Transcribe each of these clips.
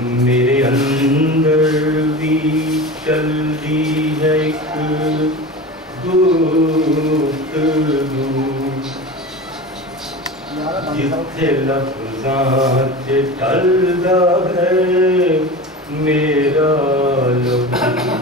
میرے اندر بھی چلتی ہے ایک گفتگو جتھے لفظاں چ ٹلدا ہے میرا لہو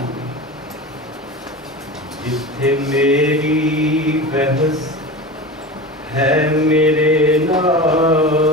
جتھے میری بحث ہے میرے نال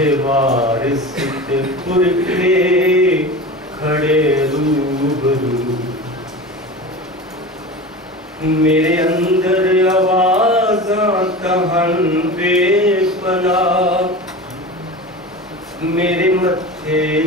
جتھے وارث پرکھے کھڑے روبرو میرے اندر آوازاں تہن بے میرے متھے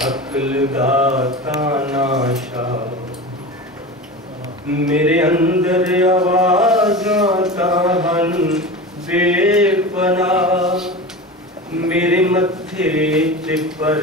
عقل دا تاناشا میرے اندر آوازاں تہن بے پناہ میرے متھے چپر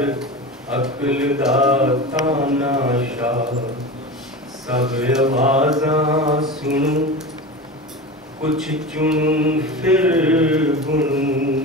عقل دا تاناشا سب آوازاں سنوں کچھ چنوں پھر بنوں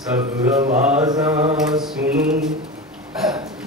سب آوازاں سنوں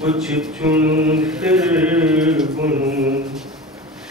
کچھ چنوں پھر بنوں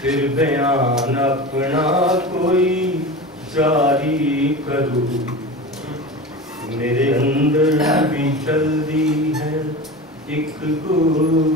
پھر بیان اپنا کوئی جاری کروں میرے اندر بھی چلتی ہے ایک گفتگو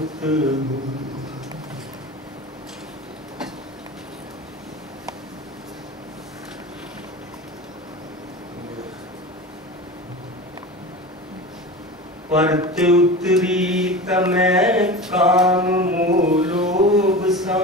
پرت اتری تا میں کام مولوب سا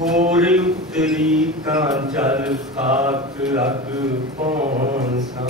ہور اتری تا جل خاک اگ پون سا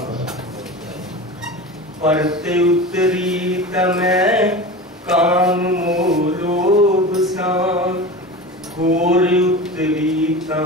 پرت اتری تا میں کام مولوب سا ہور اتری تا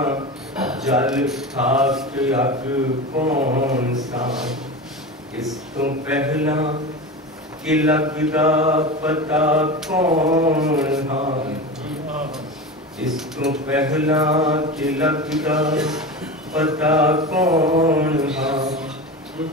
جل خاک اگ پون سا اس تو پہلا کہ لگدا پتا کون ਇਸ ਤੋਂ ਪਹਿਲਾਂ ਤਿਲਕ ਦਾ ਪਤਾ ਕੌਣ ਹਾਂ?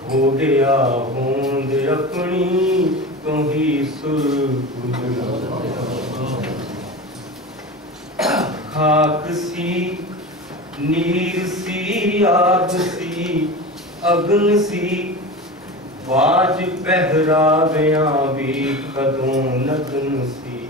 ਹੋ ਗਿਆ ਹੋਂਦ ਆਪਣੀ ਤੋਂ ਹੀ ਸੁਰਗੁਣਾ ਖਾਕ ਸੀ, ਨੀਰ ਸੀ, ਆਗ ਸੀ, ਅਗਨ ਸੀ। ਬਾਜ ਪਹਿਰਾਵਿਆਂ ਵੀ ਕਦੋਂ ਨਗਨ ਸੀ।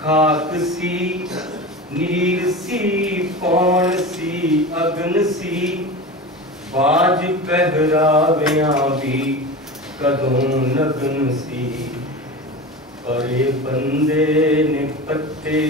ਖਾਕ ਸੀ ਨੀਰ ਸੀ ਪੌਣ ਸੀ ਅਗਨ ਸੀ ਬਾਜ ਪਹਿਰਾਵਿਆਂ ਵੀ ਕਦੋਂ ਨਗਨ ਸੀ ਪਰੇ ਬੰਦੇ ਨੇ ਪੱਤੇ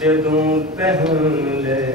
ਜਦੋਂ ਪਹਿਨ ਲੈ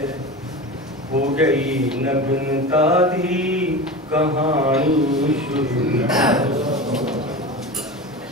ਹੋ ਗਈ ਨਗਨਤਾ ਦੀ ਕਹਾਣੀ ਸ਼ੁਰੂ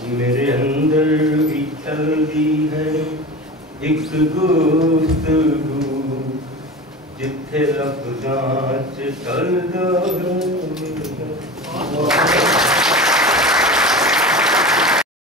ਮੇਰੇ ਅੰਦਰ بھی چلتی ہے ایک گفتگو جتھے لفظاں چ چلدا ہے